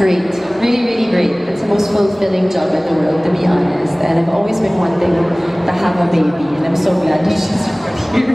Great. Really, really great. It's the most fulfilling job in the world, to be honest. And I've always been wanting to have a baby, and I'm so glad that she's here.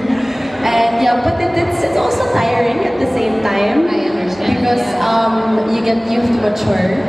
And yeah, but it, it's, it's also tiring at the same time. I understand, Because yeah. um, you get you have to mature.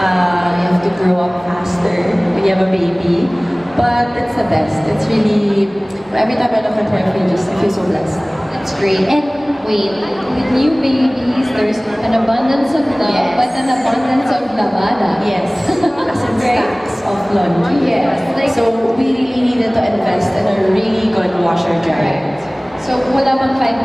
Uh, you have to grow up faster when you have a baby. But it's the best. It's really every time I look at her, I feel just I feel so blessed. Great. And wait, with new babies, there's an abundance of love, Yes. but an abundance of lavada. Yes, as in Right. stacks of laundry. Yes, like- so we really needed to invest in a really good washer dryer. So wala pang five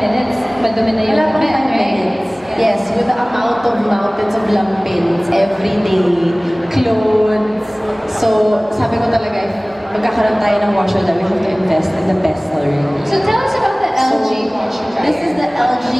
minutes, madumi na yung Wala pang right? minutes. Yes, with the amount of mountains of lampins every day, clothes. So, sabi ko talaga, if magkakaroon tayo ng washer dryer, we have to invest in the best already. So tell us about the LG So, washer dryer. This is the LG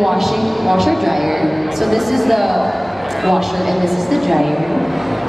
washing washer dryer. So this is the washer and this is the dryer.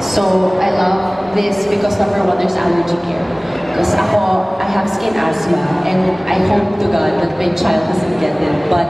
So I love this because number one, there's allergy care. Because ako, I have skin asthma and I hope to God that my child doesn't get it. But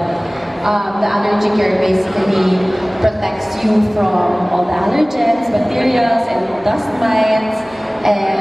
um, the allergy care basically protects you from all the allergens, bacteria, and dust mites. And?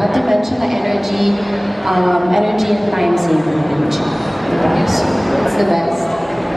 Not to mention the energy, um, energy and time saving. So, it's the best.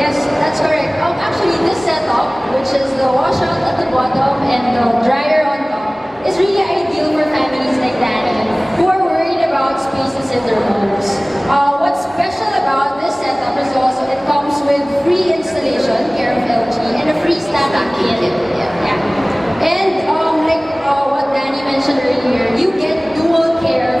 Yes, that's correct. Um, actually, this setup, which is the washout at the bottom and the dryer on top, is really ideal for families like Dani who are worried about spaces in their homes. Uh, what's special about this setup is also it comes with free installation, care of LG, and a free stacking kit. Yeah. And um, like uh, what Dani mentioned earlier, you get dual care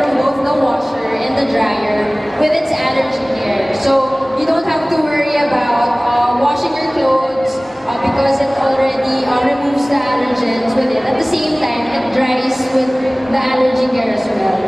from both the washer and the dryer with its allergy care. So the allergy care as well.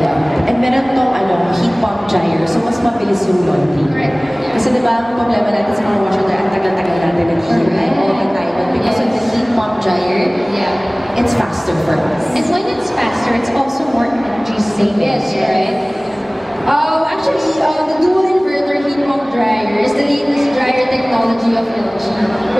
Yeah. And meron tong ano, heat pump dryer, so mas mabilis yung laundry. Correct. Kasi di ba ang problema natin sa mga washer dryer, ang tagal-tagal natin naghihintay all the time. But because of the heat pump dryer, Yeah. it's faster for us. And when it's faster, it's also more energy saving, Yes, right? Uh, actually, uh, the dual inverter heat pump dryer is the latest dryer technology of LG,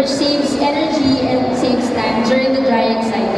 which saves energy and saves time during the drying cycle.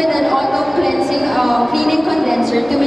With an auto cleansing uh, cleaning condenser to